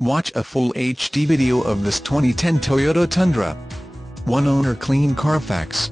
Watch a full HD video of this 2010 Toyota Tundra. One owner clean Carfax.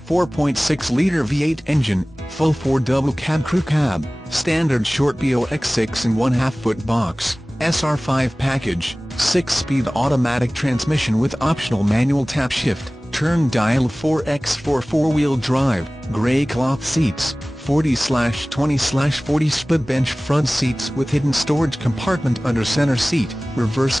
4.6-liter V8 engine, full 4 double cab crew cab, standard short BOX 6 and 1 2 foot box, SR5 package, 6-speed automatic transmission with optional manual tap shift, turn dial 4x4 four-wheel drive, grey cloth seats, 40-20-40 split bench front seats with hidden storage compartment under center seat, reverse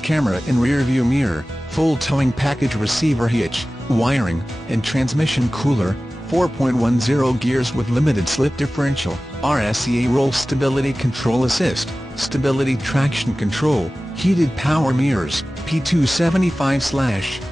camera in rear view mirror, full towing package receiver hitch, wiring, and transmission cooler, 4.10 gears with limited slip differential, RSCA roll stability control assist, stability traction control, heated power mirrors, P275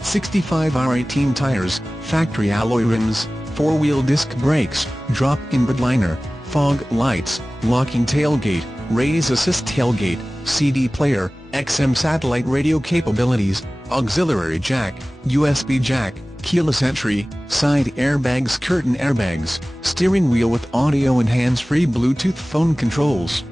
65 R18 tires, factory alloy rims, four-wheel disc brakes, drop-in bed liner, fog lights, locking tailgate, raise assist tailgate, CD player, XM satellite radio capabilities, auxiliary jack, USB jack, keyless entry, side airbags curtain airbags, steering wheel with audio and hands-free Bluetooth phone controls,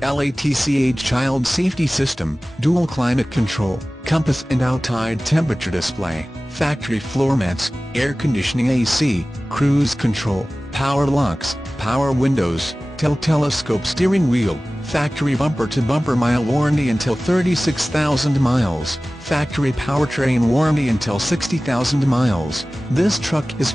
LATCH child safety system, dual climate control, compass and outside temperature display, factory floor mats, air conditioning AC, cruise control, power locks, power windows, tel telescope steering wheel, factory bumper-to-bumper mile warranty until 36,000 miles, factory powertrain warranty until 60,000 miles. This truck is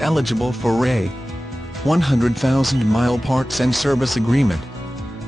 eligible for a 100,000 mile parts and service agreement.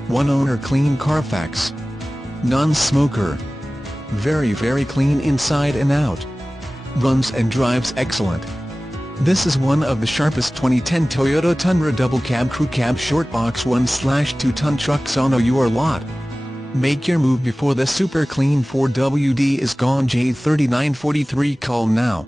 One owner clean Carfax. Non-smoker. Very very clean inside and out. Runs and drives excellent. This is one of the sharpest 2010 Toyota Tundra Double Cab Crew Cab Short Box 1-2 ton trucks on your lot. Make your move before the super clean 4WD is gone J3943 call now.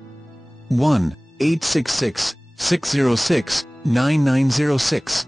1-866-606-9906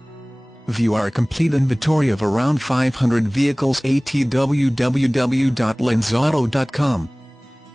View our complete inventory of around 500 vehicles at www.lenzauto.com.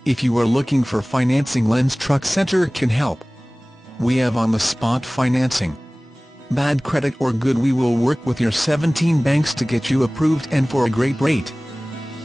If you are looking for financing Lenz Truck Center can help. We have on-the-spot financing. Bad credit or good we will work with your 17 banks to get you approved and for a great rate.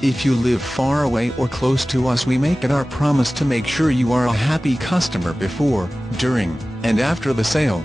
If you live far away or close to us we make it our promise to make sure you are a happy customer before, during, and after the sale.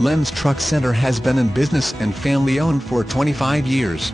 Lenz Truck Center has been in business and family-owned for 25 years.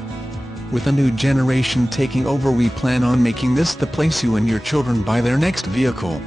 With a new generation taking over we plan on making this the place you and your children buy their next vehicle.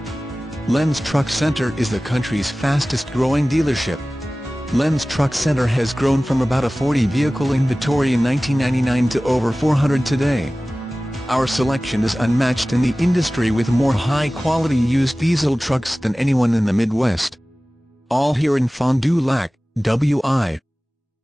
Lenz Truck Center is the country's fastest growing dealership. Lenz Truck Center has grown from about a 40 vehicle inventory in 1999 to over 400 today. Our selection is unmatched in the industry with more high-quality used diesel trucks than anyone in the Midwest all here in Fond du Lac, WI.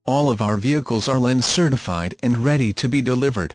All of our vehicles are Lenz certified and ready to be delivered.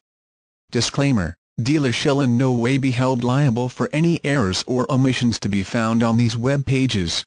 Disclaimer, dealer shall in no way be held liable for any errors or omissions to be found on these web pages.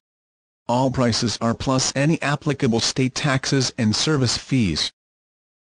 All prices are plus any applicable state taxes and service fees.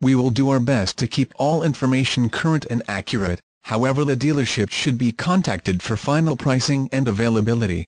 We will do our best to keep all information current and accurate, however the dealership should be contacted for final pricing and availability.